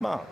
Mark.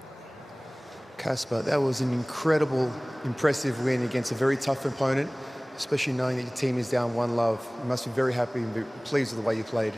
Casper, that was an incredible, impressive win against a very tough opponent, especially knowing that your team is down one love. You must be very happy and be pleased with the way you played.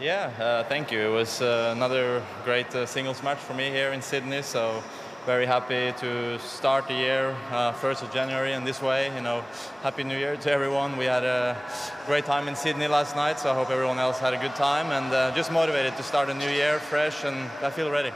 Yeah, uh, thank you. It was uh, another great uh, singles match for me here in Sydney, so very happy to start the year, uh, 1st of January, in this way. You know, Happy New Year to everyone. We had a great time in Sydney last night, so I hope everyone else had a good time, and uh, just motivated to start a new year fresh, and I feel ready.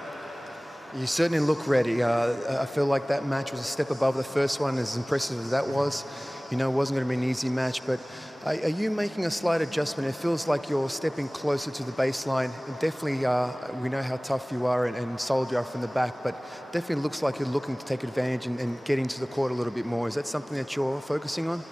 You certainly look ready. Uh, I feel like that match was a step above the first one, as impressive as that was. You know, it wasn't going to be an easy match, but are, are you making a slight adjustment? It feels like you're stepping closer to the baseline. And definitely, uh, we know how tough you are and, and, solid you are from the back, but definitely looks like you're looking to take advantage and, and get into the court a little bit more. Is that something that you're focusing on?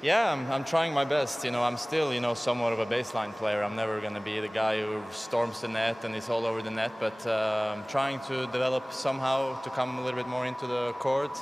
Yeah, I'm, I'm, trying my best. You know, I'm still, you know, somewhat of a baseline player. I'm never going to be the guy who storms the net and is all over the net, but uh, I'm trying to develop somehow to come a little bit more into the court.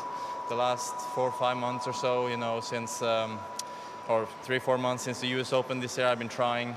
The last four or five months or so, you know, since, um, or three, four months since the U.S. Open this year, I've been trying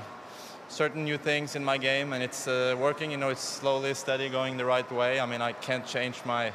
certain new things in my game, and it's uh, working. You know, it's slowly, steady, going the right way. I mean, I can't change my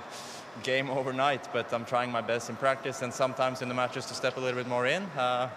game overnight, but I'm trying my best in practice and sometimes in the matches to step a little bit more in. Uh,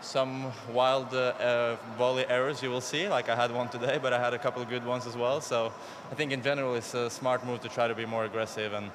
some wild uh, uh, volley errors you will see, like I had one today, but I had a couple of good ones as well. So I think in general it's a smart move to try to be more aggressive. And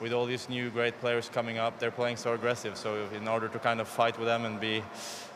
with all these new great players coming up, they're playing so aggressive. So in order to kind of fight with them and be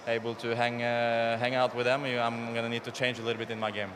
able to hang, uh, hang out with them, I'm going to need to change a little bit in my game.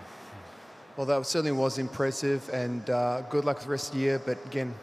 Well, that certainly was impressive, and uh, good luck with the rest of the year. But again,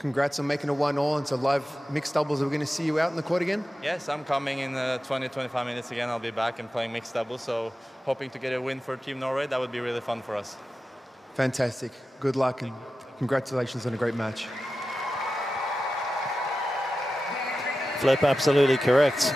congrats on making a one all and so live mixed doubles. Are we going to see you out in the court again? Yes, I'm coming in uh, 20, 25 minutes again. I'll be back and playing mixed doubles. So hoping to get a win for Team Norway. That would be really fun for us. Fantastic. Good luck and congratulations on a great match. Flip, absolutely correct.